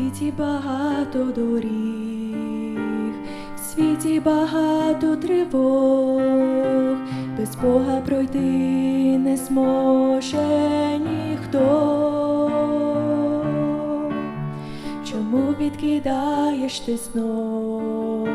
світі багато доріг, в світі багато тривог, без Бога пройти не зможе ніхто. Чому відкидаєш ти знов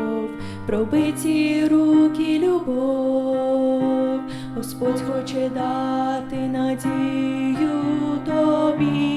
пробиті руки любов? Господь хоче дати надію тобі.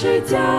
Життя,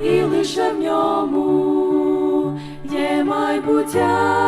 і лише в ньому є майбуття.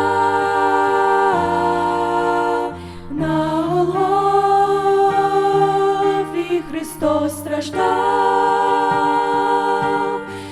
Христос страждав,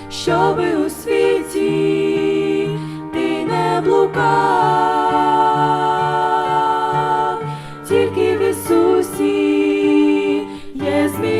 щоби у світі ти не блукав,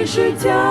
життя,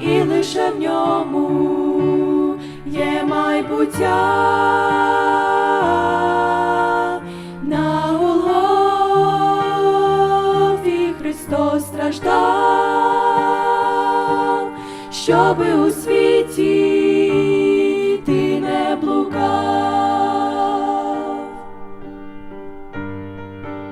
і лише в ньому є майбуття. На Голгофі Христос страждав, щоби у світі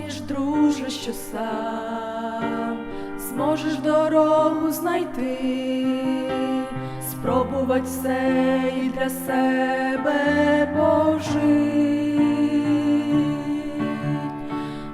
Думаєш, друже, що сам зможеш дорогу знайти, спробувати все і для себе пожити,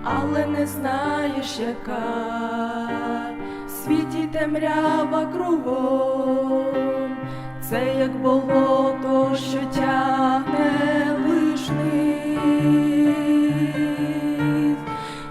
але не знаєш, яка в світі темрява кругом, це як болото, що тягне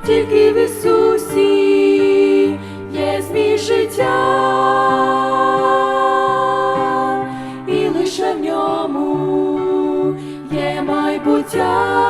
Тільки в Ісусі є змій життя, і лише в ньому є майбуття.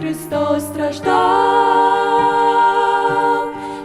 Христос страждав,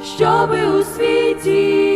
щоби у світі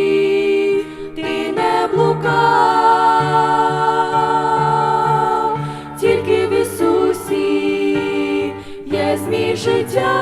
життя,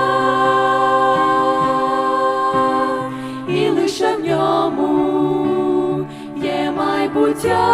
і лише в ньому є майбуття.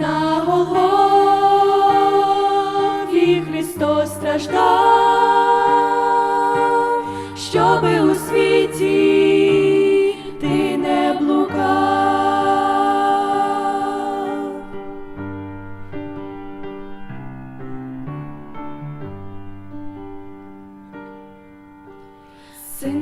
На Голгофі Христос страждав, щоби у світі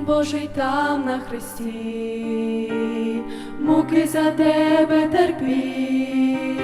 Божий там на хресті, муки за тебе терпів,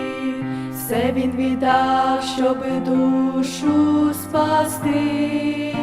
все він віддав, щоби душу спасти.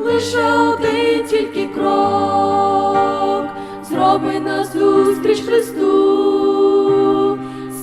Лише один тільки крок зроби назустріч Христу,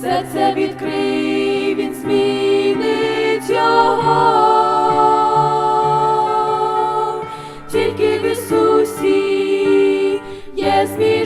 серце відкрий,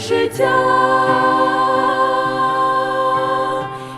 життя,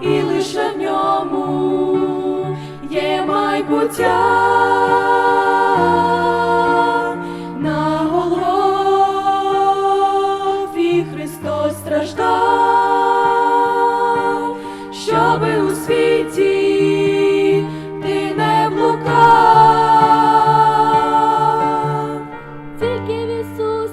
і лише в ньому є майбуття. На Голгофі Христос страждав, щоби у світі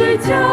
життя,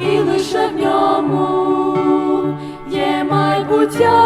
і лише в ньому є майбуття.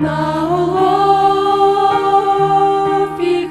На Голгофі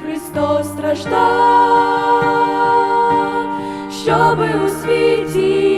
Христос страждав, щоби у світі